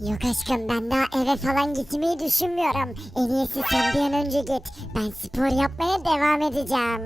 Yok aşkım ben daha eve falan gitmeyi düşünmüyorum. En iyisi sen bir an önce git. Ben spor yapmaya devam edeceğim.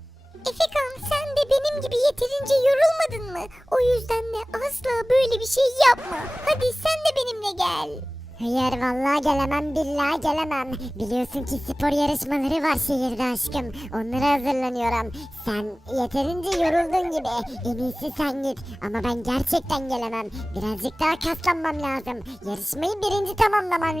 Efekan sen de benim gibi yeterince yorulmadın mı? O yüzden de asla böyle bir şey yapma. Hadi sen de benimle gel. Hayır vallahi gelemem billahi gelemem. Biliyorsun ki spor yarışmaları var şehirde aşkım. Onlara hazırlanıyorum. Sen yeterince yoruldun gibi. En iyisi sen git. Ama ben gerçekten gelemem. Birazcık daha kaslanmam lazım. Yarışmayı birinci tamamlamam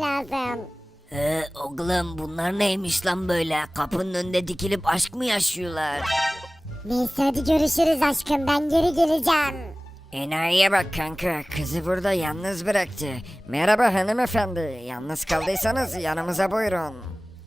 lazım. Ee, oğlum bunlar neymiş lan böyle? Kapının önünde dikilip aşk mı yaşıyorlar? Neyse hadi görüşürüz aşkım. Ben geri geleceğim. Enayiye bak kanka, kızı burada yalnız bıraktı. Merhaba hanımefendi, yalnız kaldıysanız yanımıza buyurun.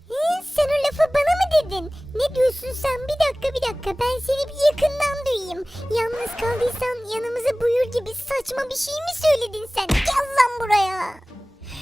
Hı, sen o lafı bana mı dedin? Ne diyorsun sen? Bir dakika bir dakika ben seni bir yakından duyayım. Yalnız kaldıysan yanımıza buyur gibi saçma bir şey mi söyledin sen? Gel lan buraya.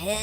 He,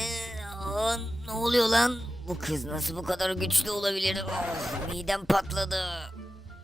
aa, ne oluyor lan? Bu kız nasıl bu kadar güçlü olabilir? Oh, midem patladı.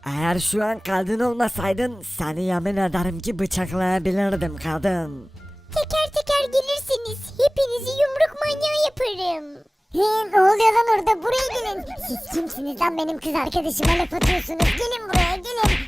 Eğer şu an kadın olmasaydın seni yemin ederim ki bıçaklayabilirdim kadın. Teker teker gelirseniz hepinizi yumruk manyağı yaparım. He, ne oluyor lan orada? Buraya gelin. Siz kimsiniz lan benim kız arkadaşıma laf atıyorsunuz? Gelin buraya gelin.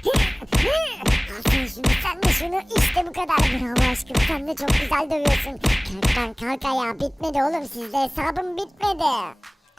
Al sen şunu sen de şunu işte bu kadar. Bravo aşkım sen de çok güzel dövüyorsun. Kalk lan kalk ayağa bitmedi oğlum sizde hesabım bitmedi.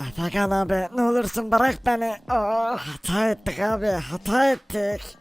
Efekan abi ne olursun bırak beni. Oh, hata ettik abi hata ettik.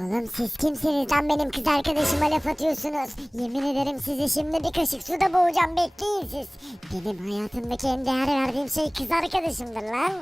Oğlum siz kimsiniz lan benim kız arkadaşıma laf atıyorsunuz? Yemin ederim sizi şimdi bir kaşık suda boğacağım bekleyin siz. Benim hayatımdaki en değer verdiğim şey kız arkadaşımdır lan.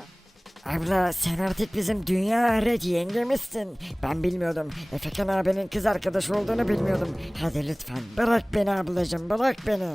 Abla sen artık bizim dünya ahiret yengemizsin. Ben bilmiyordum. Efekan abinin kız arkadaşı olduğunu bilmiyordum. Hadi lütfen bırak beni ablacığım bırak beni.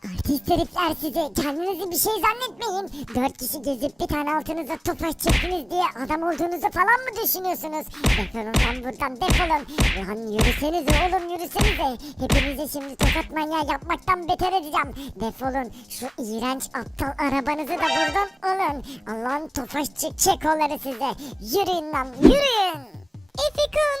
Herifler size kendinizi bir şey zannetmeyin. Dört kişi gezip bir tane altınıza topaç çektiniz diye adam olduğunuzu falan mı düşünüyorsunuz? Defolun lan buradan defolun. Lan yürüsenize oğlum yürüsenize. Hepinizi şimdi tokat manyağı yapmaktan beter edeceğim. Defolun şu iğrenç aptal arabanızı da buradan alın. Allah'ın tofaşçı çekoları size. Yürüyün lan yürüyün. Efekan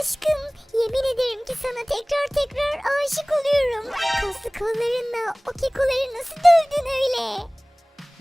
aşkım yemin ederim ki sana tekrar tekrar aşık oluyorum. Kaslı kollarınla o kekoları nasıl dövdün öyle?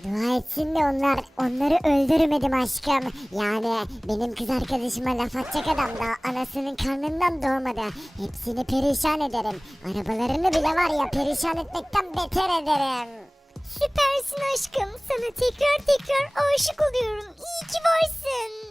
Dua etsin de onlar, onları öldürmedim aşkım. Yani benim kız arkadaşıma laf atacak adam da anasının karnından doğmadı. Hepsini perişan ederim. Arabalarını bile var ya perişan etmekten beter ederim. Süpersin aşkım. Sana tekrar tekrar aşık oluyorum. İyi ki varsın.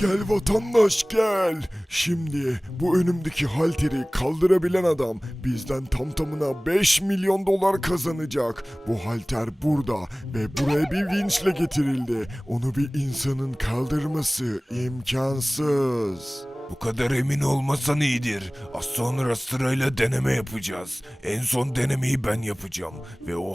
Gel vatandaş gel. Şimdi bu önümdeki halteri kaldırabilen adam bizden tam tamına 5 milyon dolar kazanacak. Bu halter burada ve buraya bir vinçle getirildi. Onu bir insanın kaldırması imkansız. Bu kadar emin olmasan iyidir. Az sonra sırayla deneme yapacağız. En son denemeyi ben yapacağım ve o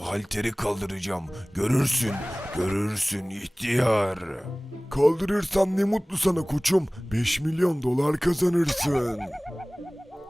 halteri kaldıracağım. Görürsün, görürsün ihtiyar. Kaldırırsan ne mutlu sana koçum. 5 milyon dolar kazanırsın.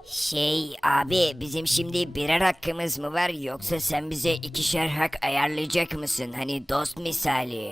Şey abi bizim şimdi birer hakkımız mı var yoksa sen bize ikişer hak ayarlayacak mısın? Hani dost misali.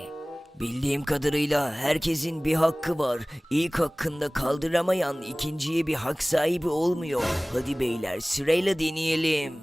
Bildiğim kadarıyla herkesin bir hakkı var. İlk hakkında kaldıramayan ikinciye bir hak sahibi olmuyor. Hadi beyler sırayla deneyelim.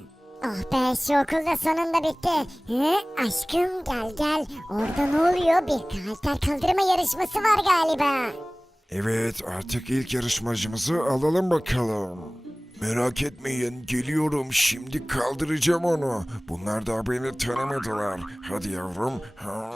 Oh be şu okulda sonunda bitti. Hı? Aşkım gel gel. Orada ne oluyor? Bir halter kaldırma yarışması var galiba. Evet artık ilk yarışmacımızı alalım bakalım. Merak etmeyin geliyorum şimdi kaldıracağım onu. Bunlar da beni tanımadılar. Hadi yavrum. Ha,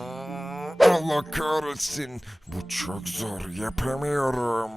Allah kahretsin. Bu çok zor. Yapamıyorum.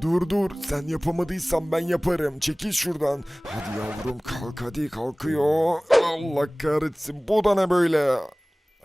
Dur dur. Sen yapamadıysan ben yaparım. Çekil şuradan. Hadi yavrum kalk hadi kalkıyor. Allah kahretsin. Bu da ne böyle?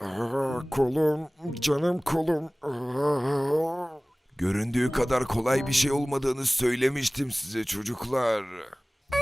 Aa, kolum. Canım kolum. Aa. Göründüğü kadar kolay bir şey olmadığını söylemiştim size çocuklar.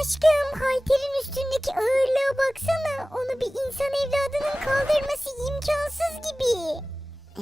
Aşkım halterin üstündeki ağırlığa baksana. Onu bir insan evladının kaldırması imkansız gibi.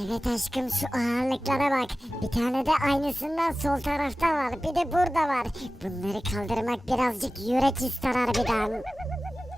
Evet aşkım şu ağırlıklara bak. Bir tane de aynısından sol tarafta var. Bir de burada var. Bunları kaldırmak birazcık yürek ister harbiden.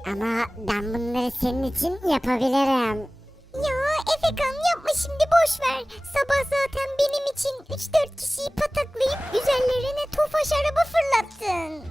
Ama ben bunları senin için yapabilirim. Ya Efekan yapma şimdi boş ver. Sabah zaten benim için 3-4 kişiyi pataklayıp üzerlerine tofaş araba fırlattın.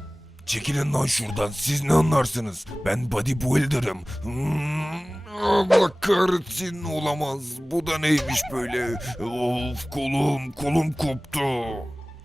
Çekilin lan şuradan siz ne anlarsınız? Ben bodybuilder'ım. Hmm, Allah kahretsin olamaz. Bu da neymiş böyle? Of kolum kolum koptu.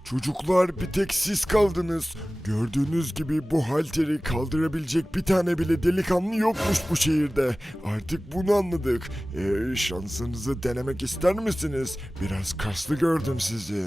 Çocuklar bir tek siz kaldınız. Gördüğünüz gibi bu halteri kaldırabilecek bir tane bile delikanlı yokmuş bu şehirde. Artık bunu anladık. Ee, şansınızı denemek ister misiniz? Biraz kaslı gördüm sizi.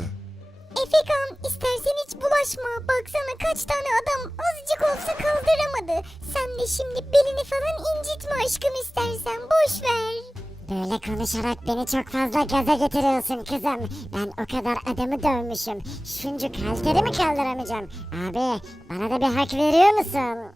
Efekan istersen hiç bulaşma. Baksana kaç tane adam azıcık olsa kaldıramadı. Sen de şimdi belini falan incitme aşkım istersen boş ver. Böyle konuşarak beni çok fazla gaza getiriyorsun kızım. Ben o kadar adamı dövmüşüm. Şuncuk halteri mi kaldıramayacağım? Abi bana da bir hak veriyor musun?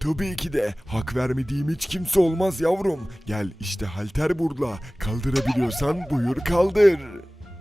Tabii ki de hak vermediğim hiç kimse olmaz yavrum. Gel işte halter burada. Kaldırabiliyorsan buyur kaldır.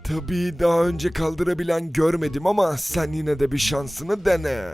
Tabii daha önce kaldırabilen görmedim ama sen yine de bir şansını dene.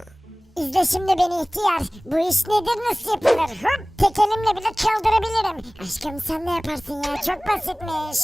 İzle şimdi beni ihtiyar. Bu iş nedir nasıl yapılır? Hop tek elimle bile kaldırabilirim. Aşkım sen ne yaparsın ya çok basitmiş.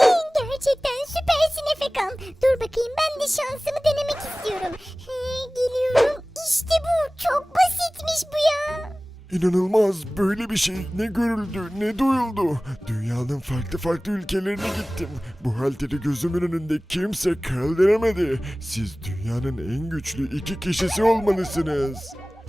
Hey, gerçekten süpersin Efekan. Dur bakayım ben de şansımı denemek istiyorum. Hey, geliyorum. İşte bu. Çok basitmiş bu ya. İnanılmaz böyle bir şey ne görüldü ne duyuldu. Dünyanın farklı farklı ülkelerine gittim. Bu halteri gözümün önünde kimse kaldıramadı. Siz dünyanın en güçlü iki kişisi olmalısınız.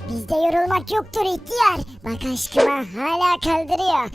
Bizde yorulmak yoktur ihtiyar. Bak aşkıma hala kaldırıyor.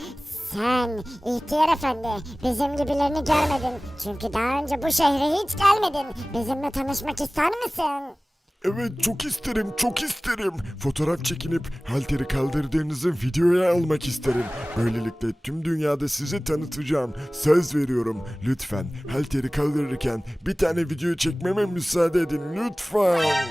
Sen ihtiyar efendi bizim gibilerini görmedin. Çünkü daha önce bu şehre hiç gelmedin. Bizimle tanışmak ister misin? Evet çok isterim çok isterim. Fotoğraf çekinip halteri kaldırdığınızı videoya almak isterim. Böylelikle tüm dünyada sizi tanıtacağım. Söz veriyorum. Lütfen halteri kaldırırken bir tane video çekmeme müsaade edin lütfen.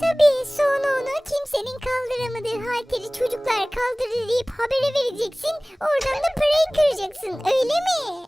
Tabii sonra onu kimsenin kaldıramadığı halteri çocuklar kaldırdı deyip habere vereceksin. Oradan da parayı kıracaksın öyle mi?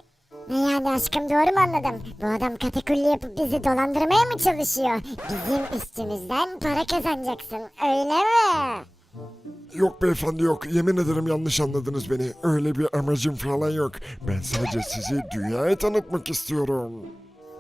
Ne yani aşkım doğru mu anladım? Bu adam katakulli yapıp bizi dolandırmaya mı çalışıyor? Bizim üstümüzden para kazanacaksın öyle mi? Yok beyefendi yok. Yemin ederim yanlış anladınız beni. Öyle bir amacım falan yok. Ben sadece sizi dünyaya tanıtmak istiyorum.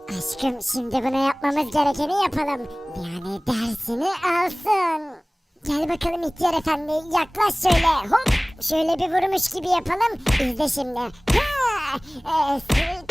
Aşkım şimdi bunu yapmamız gerekeni yapalım. Yani dersini alsın. Gel bakalım ihtiyar efendi yaklaş şöyle hop şöyle bir vurmuş gibi yapalım. İzle şimdi. Ha! Ee,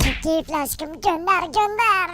çok keyifli aşkım gönder gönder.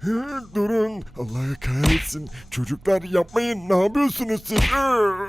Hı, durun. Allah kahretsin. Çocuklar yapmayın. Ne yapıyorsunuz siz?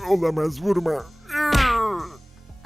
Olamaz vurma.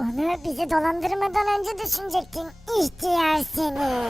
Onu bizi dolandırmadan önce düşünecektin ihtiyar seni.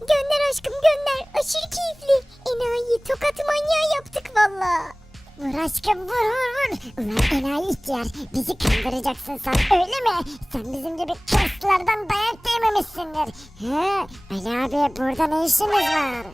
Gönder aşkım gönder. Aşırı keyifli. Enayi tokat manyağı yaptık valla. Vur aşkım vur vur vur. Ulan enayi ihtiyar bizi kandıracaksın sen öyle mi? Sen bizim gibi kaslardan dayak da yememişsindir. He, Ali abi burada ne işimiz var?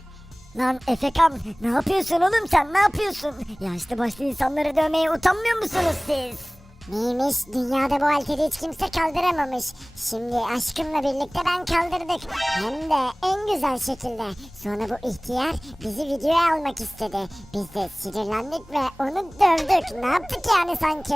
Lan Efekan ne yapıyorsun oğlum sen ne yapıyorsun? Yaşlı başlı insanları dövmeye utanmıyor musunuz siz? Neymiş dünyada bu halteri hiç kimse kaldıramamış. Şimdi aşkımla birlikte ben kaldırdık. Hem de en güzel şekilde. Sonra bu ihtiyar bizi videoya almak istedi. Biz de sinirlendik ve onu dövdük. Ne yaptık yani sanki?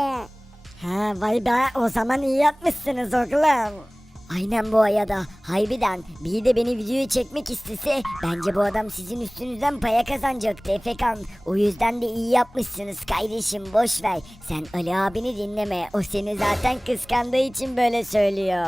Ha vay be o zaman iyi yapmışsınız oğlum. Aynen bu ayada. Harbiden bir de beni videoya çekmek istese bence bu adam sizin üstünüzden paya kazanacaktı Efekan. O yüzden de iyi yapmışsınız kardeşim boş ver. Sen Ali abini dinleme. O seni zaten kıskandığı için böyle söylüyor.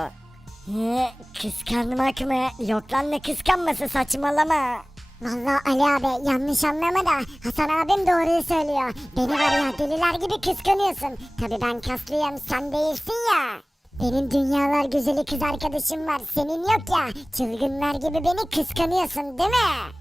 He, kıskanmak mı? Yok lan ne kıskanması saçmalama. Vallahi Ali abi yanlış anlama da Hasan abim doğruyu söylüyor. Beni var ya deliler gibi kıskanıyorsun. Tabi ben kaslıyım sen değilsin ya. Benim dünyalar güzeli kız arkadaşım var. Senin yok ya. Çılgınlar gibi beni kıskanıyorsun değil mi?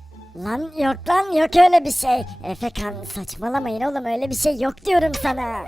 Lan yok lan yok öyle bir şey. Efekan saçmalamayın oğlum öyle bir şey yok diyorum sana.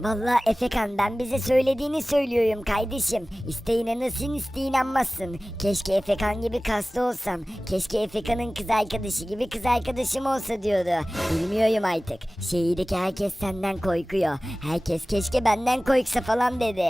Vallahi Efekan ben bize söylediğini söylüyorum kardeşim. İste inanırsın iste inanmazsın. Keşke Efekan gibi kaslı olsam. Keşke Efekan'ın kız arkadaşı gibi kız arkadaşım olsa diyordu. Bilmiyorum artık. Şehirdeki herkes senden korkuyor. Herkes keşke benden korksa falan dedi.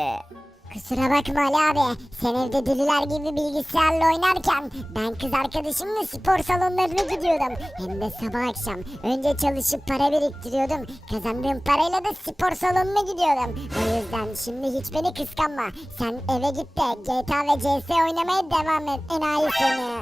Kusura bakma Ali abi. Sen evde deliler gibi bilgisayarla oynarken ben kız arkadaşımla spor salonlarına gidiyordum. Hem de sabah akşam. Önce çalışıp para biriktiriyordum. Kazandığım parayla da spor salonuna gidiyordum. O yüzden şimdi hiç beni kıskanma. Sen eve git de GTA ve CS oynamaya devam et. Enayi seni.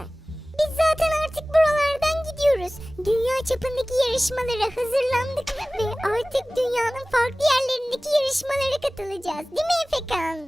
Biz zaten artık buralardan gidiyoruz. Dünya çapındaki yarışmalara hazırlandık ve artık dünyanın farklı yerlerindeki yarışmalara katılacağız. Değil mi Efekan?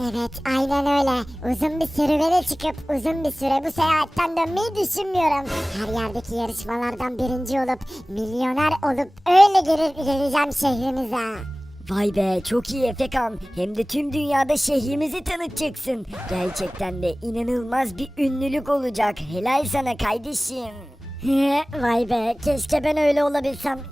Evet aynen öyle. Uzun bir serüvene çıkıp uzun bir süre bu seyahatten dönmeyi düşünmüyorum. Her yerdeki yarışmalardan birinci olup milyoner olup öyle geri geleceğim şehrimize. Vay be çok iyi Efekan. Hem de tüm dünyada şehrimizi tanıtacaksın. Gerçekten de inanılmaz bir ünlülük olacak. Helal sana kardeşim. He, Vay be keşke ben öyle olabilsem.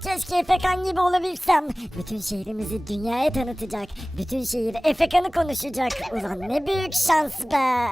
Keşke Efekan gibi olabilsem. Bütün şehrimizi dünyaya tanıtacak. Bütün şehir Efekan'ı konuşacak. Ulan ne büyük şans be.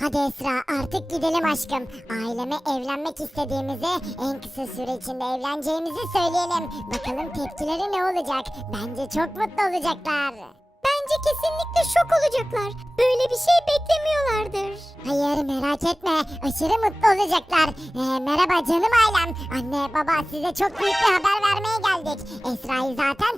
Hadi Esra artık gidelim aşkım. Aileme evlenmek istediğimizi en kısa süre içinde evleneceğimizi söyleyelim. Bakalım tepkileri ne olacak? Bence çok mutlu olacaklar. Bence kesinlikle şok olacaklar. Böyle bir şey beklemiyorlardır. Hayır merak etme aşırı mutlu olacaklar. Ee, merhaba canım ailem. Anne baba size çok büyük bir haber vermeye geldik. Esra'yı zaten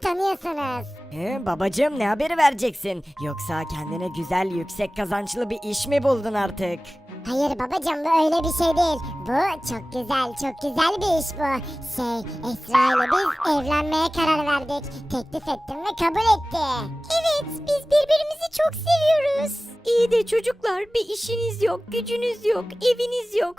tanıyorsunuz. He, babacığım ne haberi vereceksin? Yoksa kendine güzel yüksek kazançlı bir iş mi buldun artık? Hayır babacığım bu öyle bir şey değil. Bu çok güzel çok güzel bir iş bu. Şey Esra ile biz evlenmeye karar verdik. Teklif ettim ve kabul etti. Evet, biz birbirimizi çok seviyoruz. İyi de çocuklar bir işiniz yok, gücünüz yok, eviniz yok.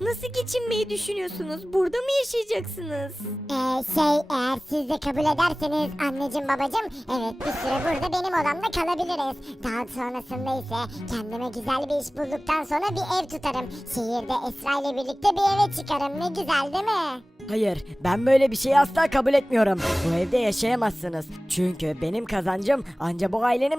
Nasıl geçinmeyi düşünüyorsunuz? Burada mı yaşayacaksınız? Ee, şey eğer siz de kabul ederseniz anneciğim babacığım evet bir süre burada benim odamda kalabiliriz. Daha sonrasında ise kendime güzel bir iş bulduktan sonra bir ev tutarım. Şehirde Esra ile birlikte bir eve çıkarım ne güzel değil mi? Hayır, ben böyle bir şeyi asla kabul etmiyorum. Bu evde yaşayamazsınız. Çünkü benim kazancım anca bu ailenin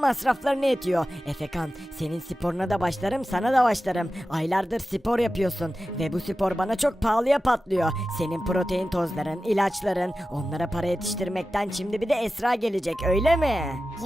masraflarını yetiyor. Efekan, senin sporuna da başlarım, sana da başlarım. Aylardır spor yapıyorsun ve bu spor bana çok pahalıya patlıyor. Senin protein tozların, ilaçların, onlara para yetiştirmekten şimdi bir de Esra gelecek, öyle mi?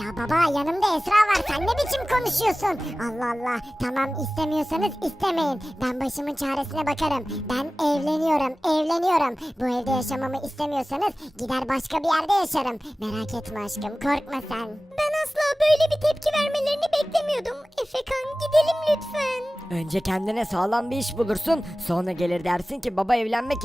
Ya baba yanımda Esra var sen ne biçim konuşuyorsun? Allah Allah tamam istemiyorsanız istemeyin. Ben başımın çaresine bakarım. Ben evleniyorum evleniyorum. Bu evde yaşamamı istemiyorsanız gider başka bir yerde yaşarım. Merak etme aşkım korkma sen. Ben asla böyle bir tepki vermelerini beklemiyordum. Efekan gidelim lütfen. Önce kendine sağlam bir iş bulursun, sonra gelir dersin ki baba evlenmek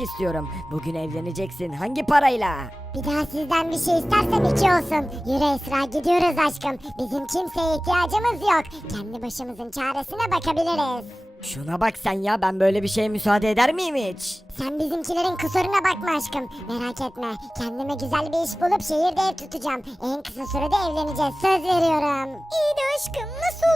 istiyorum. Bugün evleneceksin, hangi parayla? Bir daha sizden bir şey istersem iki olsun. Yürü Esra gidiyoruz aşkım. Bizim kimseye ihtiyacımız yok. Kendi başımızın çaresine bakabiliriz. Şuna bak sen ya ben böyle bir şeye müsaade eder miyim hiç? Sen bizimkilerin kusuruna bakma aşkım. Merak etme. Kendime güzel bir iş bulup şehirde ev tutacağım. En kısa sürede evleneceğiz. Söz veriyorum. İyi de aşkım nasıl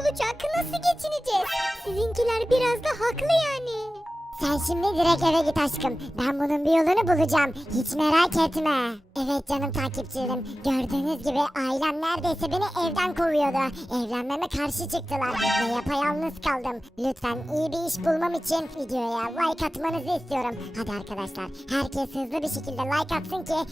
olacak? Nasıl geçineceğiz? Sizinkiler biraz da haklı yani. Sen şimdi direkt eve git aşkım. Ben bunun bir yolunu bulacağım. Hiç merak etme. Evet canım takipçilerim. Gördüğünüz gibi ailem neredeyse beni evden kovuyordu. Evlenmeme karşı çıktılar ve yapayalnız kaldım. Lütfen iyi bir iş bulmam için videoya like atmanızı istiyorum. Hadi arkadaşlar herkes hızlı bir şekilde like atsın ki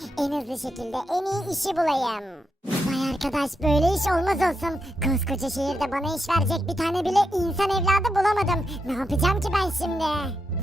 en hızlı şekilde en iyi işi bulayım. Vay arkadaş böyle iş olmaz olsun. Koskoca şehirde bana iş verecek bir tane bile insan evladı bulamadım. Ne yapacağım ki ben şimdi?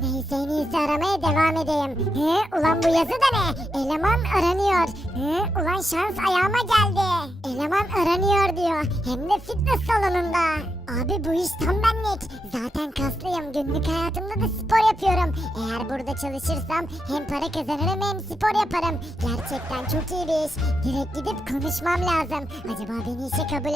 Neyse en iyisi aramaya devam edeyim. He, ulan bu yazı da ne? Eleman aranıyor. He, ulan şans ayağıma geldi. Eleman aranıyor diyor. Hem de fitness salonunda. Abi bu iş tam benlik. Zaten kaslıyım. Günlük hayatımda da spor yapıyorum. Eğer burada çalışırsam hem para kazanırım hem spor yaparım. Gerçekten çok iyi bir iş. Direkt gidip konuşmam lazım. Acaba beni işe kabul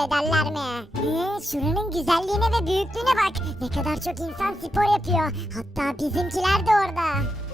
ederler mi? He, şuranın güzelliğine ve büyüklüğüne bak. Ne kadar çok insan spor yapıyor. Hatta bizimkiler de orada.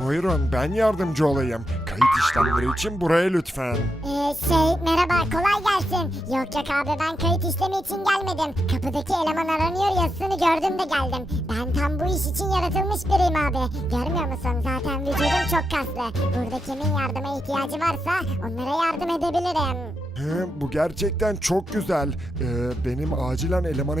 Buyurun ben yardımcı olayım. Kayıt işlemleri için buraya lütfen. Ee, şey merhaba kolay gelsin. Yok yok abi ben kayıt işlemi için gelmedim. Kapıdaki eleman aranıyor yazısını gördüm de geldim. Ben tam bu iş için yaratılmış biriyim abi. Görmüyor musun zaten vücudum çok kaslı. Burada kimin yardıma ihtiyacı varsa onlara yardım edebilirim. He, bu gerçekten çok güzel. Ee, benim acilen elemana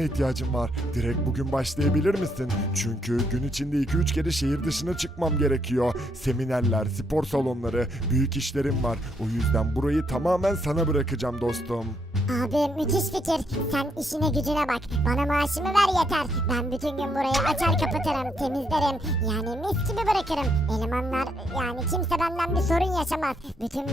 ihtiyacım var. Direkt bugün başlayabilir misin? Çünkü gün içinde 2-3 kere şehir dışına çıkmam gerekiyor. Seminerler, spor salonları, büyük işlerim var. O yüzden burayı tamamen sana bırakacağım dostum. Abi müthiş fikir. Sen işine gücüne bak. Bana maaşımı ver yeter. Ben bütün gün burayı açar kapatırım, temizlerim. Yani mis gibi bırakırım. Elemanlar yani kimse benden bir sorun yaşamaz. Bütün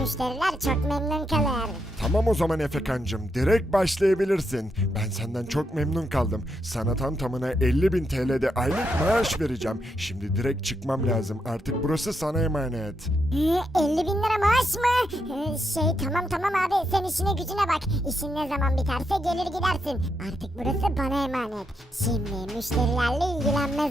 müşteriler çok memnun kalır. Tamam o zaman Efekancım, direkt başlayabilirsin. Ben senden çok memnun kaldım. Sana tam tamına 50 bin TL'de aylık maaş vereceğim. Şimdi direkt çıkmam lazım. Artık burası sana emanet. Hı, 50 bin lira maaş mı? Hı, Şey tamam tamam abi sen işine gücüne bak. İşin ne zaman biterse gelir gidersin. Artık burası bana emanet. Şimdi müşterilerle ilgilenme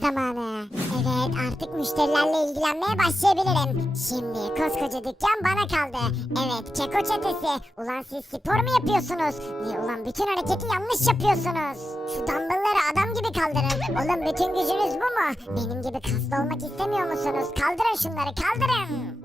zamanı. Evet artık müşterilerle ilgilenmeye başlayabilirim. Şimdi koskoca dükkan bana kaldı. Evet keko çetesi. Ulan siz spor mu yapıyorsunuz? Ne ulan bütün hareketi yanlış yapıyorsunuz. Şu dumbbellları adam gibi kaldırın. Oğlum bütün gücünüz bu mu? Benim gibi kaslı olmak istemiyor musunuz? Kaldırın şunları kaldırın.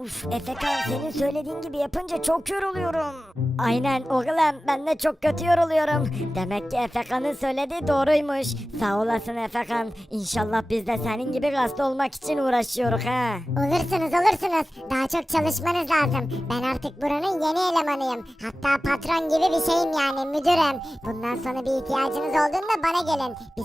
Uf Efekan senin söylediğin gibi yapınca çok yoruluyorum. Aynen oğlum ben de çok kötü yoruluyorum. Demek ki Efekan'ın söylediği doğruymuş. Sağ olasın Efekan. İnşallah biz de senin gibi kaslı olmak için uğraşıyoruz ha. Olursunuz olursunuz. Daha çok çalışmanız lazım. Ben artık buranın yeni elemanıyım. Hatta patron gibi bir şeyim yani müdürüm. Bundan sonra bir ihtiyacınız olduğunda bana gelin. Bir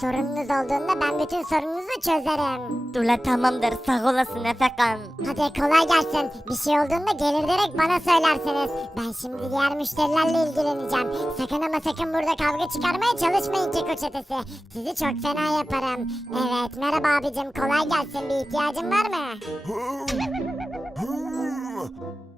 sorununuz olduğunda ben bütün sorununuzu çözerim. Dula tamamdır sağ olasın Efekan. Hadi kolay gelsin. Bir şey olduğunda gelir direkt bana söylersiniz. Ben şimdi diğer müşterilerle ilgileneceğim. Sakın ama sakın burada kavga çıkarmaya çalışmayın Keko çetesi. Sizi çok fena yaparım. Evet merhaba abicim kolay gelsin. Bir ihtiyacın var mı?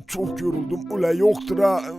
Çok yoruldum. Ula yoktur ha.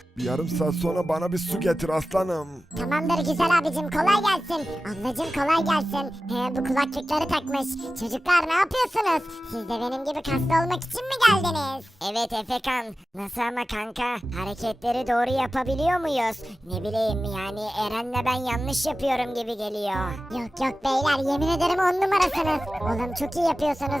Bir yarım saat sonra bana bir su getir aslanım. Tamamdır güzel abicim kolay gelsin. Ablacım kolay gelsin. He, bu kulaklıkları takmış. Çocuklar ne yapıyorsunuz? Siz de benim gibi kaslı olmak için mi geldiniz? Evet Efekan. Nasıl ama kanka? Hareketleri doğru yapabiliyor muyuz? Ne bileyim yani Eren'le ben yanlış yapıyorum gibi geliyor. Yok yok beyler yemin ederim on numarasınız. Oğlum çok iyi yapıyorsunuz.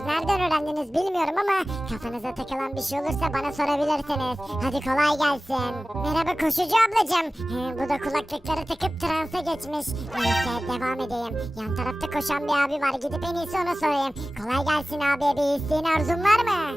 Nereden öğrendiniz bilmiyorum ama kafanıza takılan bir şey olursa bana sorabilirsiniz. Hadi kolay gelsin. Merhaba koşucu ablacığım. He, bu da kulaklıkları takıp transa geçmiş. Neyse devam edeyim. Yan tarafta koşan bir abi var. Gidip en iyisi ona sorayım. Kolay gelsin abi. Bir isteğin arzun var mı?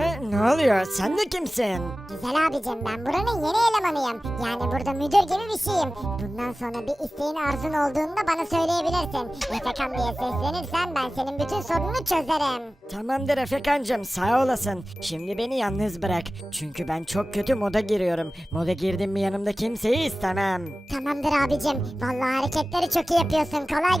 ne oluyor? Sen de kimsin? Güzel abicim ben buranın yeni elemanıyım. Yani burada müdür gibi bir şeyim. Bundan sonra bir isteğin arzun olduğunda bana söyleyebilirsin. Efekan diye seslenirsen ben senin bütün sorununu çözerim. Tamamdır Efekancım sağ olasın. Şimdi beni yalnız bırak. Çünkü ben çok kötü moda giriyorum. Moda girdim mi yanımda kimseyi istemem. Tamamdır abicim. Vallahi hareketleri çok iyi yapıyorsun. Kolay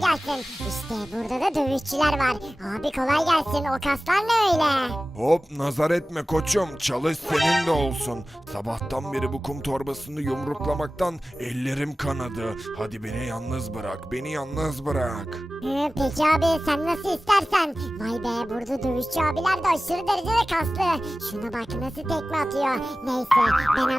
gelsin. İşte burada da dövüşçüler var. Abi kolay gelsin. O kaslar ne öyle? Hop nazar etme koçum. Çalış senin de olsun. Sabahtan beri bu kum torbasını yumruklamaktan ellerim kanadı. Hadi beni yalnız bırak. Beni yalnız bırak. Hı, peki abi sen nasıl istersen. Vay be burada dövüşçü abiler de aşırı derecede kaslı. Şuna bak nasıl tekme atıyor. Neyse ben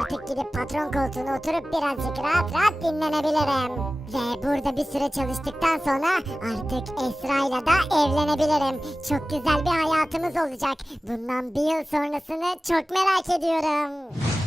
artık gidip patron koltuğuna oturup birazcık rahat rahat dinlenebilirim. Ve burada bir süre çalıştıktan sonra artık Esra'yla da evlenebilirim. Çok güzel bir hayatımız olacak. Bundan bir yıl sonrasını çok merak ediyorum.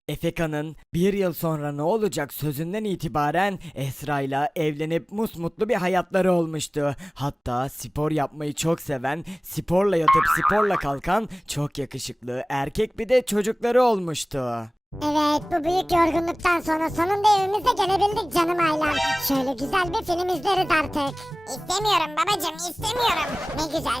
Efeka'nın bir yıl sonra ne olacak sözünden itibaren Esra ile evlenip musmutlu bir hayatları olmuştu. Hatta spor yapmayı çok seven, sporla yatıp sporla kalkan çok yakışıklı erkek bir de çocukları olmuştu. Evet bu büyük yorgunluktan sonra sonunda evimize gelebildik canım ailem. Şöyle güzel bir film izleriz artık. İstemiyorum babacım istemiyorum. Ne güzel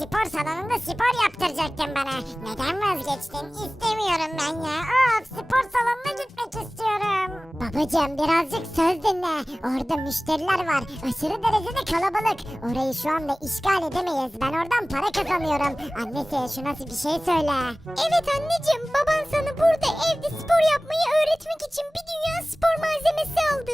spor salonunda spor yaptıracaktın bana. Neden vazgeçtin? İstemiyorum ben ya. Of spor salonuna gitmek istiyorum. Babacım birazcık söz dinle. Orada müşteriler var. Aşırı derecede kalabalık. Orayı şu anda işgal edemeyiz. Ben oradan para kazanıyorum. Annesi şu nasıl bir şey söyle. Evet anneciğim baban sana burada evde spor yapmayı öğretmek için bir dünya spor malzemesi aldı.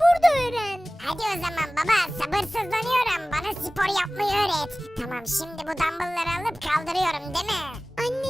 Burada öğren. Hadi o zaman baba sabırsızlanıyorum. Bana spor yapmayı öğret. Tamam şimdi bu dumbbellları alıp kaldırıyorum değil mi?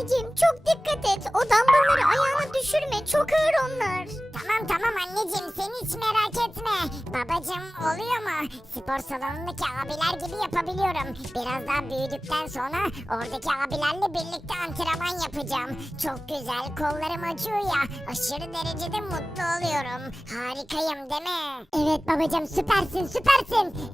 Anneciğim çok dikkat et. O dumbbellları ayağına düşürme. Çok ağır onlar. Tamam tamam anneciğim sen hiç merak etme. etme. Babacım oluyor mu? Spor salonundaki abiler gibi yapabiliyorum. Biraz daha büyüdükten sonra oradaki abilerle birlikte antrenman yapacağım. Çok güzel kollarım acıyor ya. Aşırı derecede mutlu oluyorum. Harikayım değil mi? Evet babacım süpersin süpersin.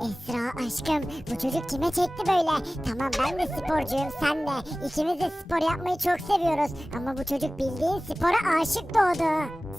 Esra aşkım bu çocuk kime çekti böyle? Tamam ben de sporcuyum sen de. İkimiz de spor yapmayı çok seviyoruz. Ama bu çocuk bildiğin spora aşık doğdu.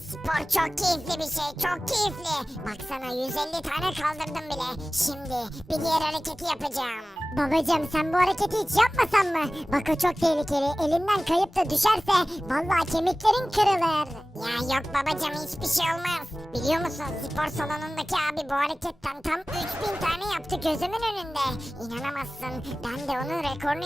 Spor çok keyifli bir şey çok keyifli. Baksana 150 tane kaldırdım bile. Şimdi bir diğer hareketi yapacağım. Babacım sen bu hareketi hiç yapmasan mı? Bak o çok tehlikeli. Elinden kayıp da düşerse vallahi kemiklerin kırılır. Ya yok babacım hiçbir şey olmaz. Biliyor musun spor salonundaki abi bu hareketten tam 3000 tane yaptı gözümün önünde. İnanamazsın. Ben de onun rekorunu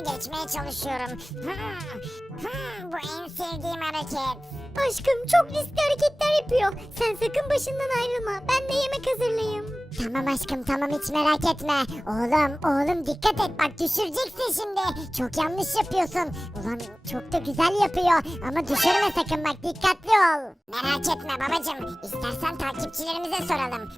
geçmeye çalışıyorum. Hmm, hmm, bu en sevdiğim hareket. Aşkım çok riskli hareketler yapıyor. Sen sakın başından ayrılma. Ben de yemek hazırlayayım. Tamam aşkım tamam hiç merak etme. Oğlum oğlum dikkat et bak düşüreceksin şimdi. Çok yanlış yapıyorsun. Ulan çok da güzel yapıyor. Ama düşürme sakın bak dikkatli ol. Merak etme babacım. İstersen takipçilerimize soralım.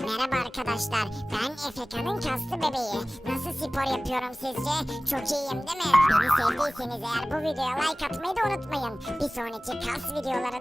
Merhaba arkadaşlar. Ben Efeka'nın kaslı bebeği. Nasıl spor yapıyorum sizce? Çok iyiyim değil mi? Beni sevdiyseniz eğer bu videoya like atmayı da unutmayın. Bir sonraki kas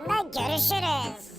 videolarında görüşürüz.